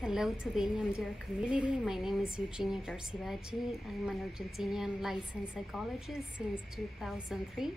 Hello to the EMDR community. My name is Eugenia Tarzibachi. I'm an Argentinian licensed psychologist since 2003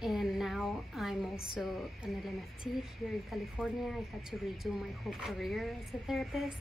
and now I'm also an LMFT here in California. I had to redo my whole career as a therapist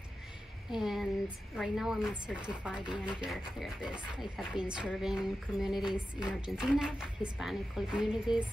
and right now I'm a certified EMDR therapist. I have been serving communities in Argentina, Hispanic communities,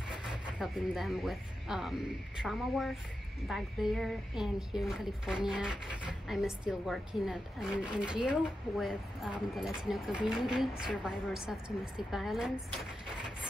helping them with um, trauma work back there and here in California I'm still working at an NGO with um, the Latino community, survivors of domestic violence.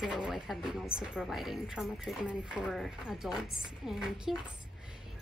So I have been also providing trauma treatment for adults and kids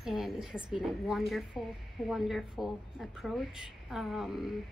and it has been a wonderful, wonderful approach. Um,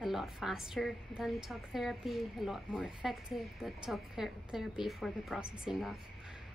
a lot faster than talk therapy, a lot more effective than talk therapy for the processing of,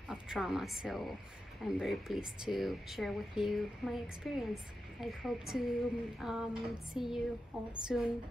of trauma. So I'm very pleased to share with you my experience. I hope to um, see you all soon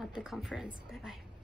at the conference. Bye bye.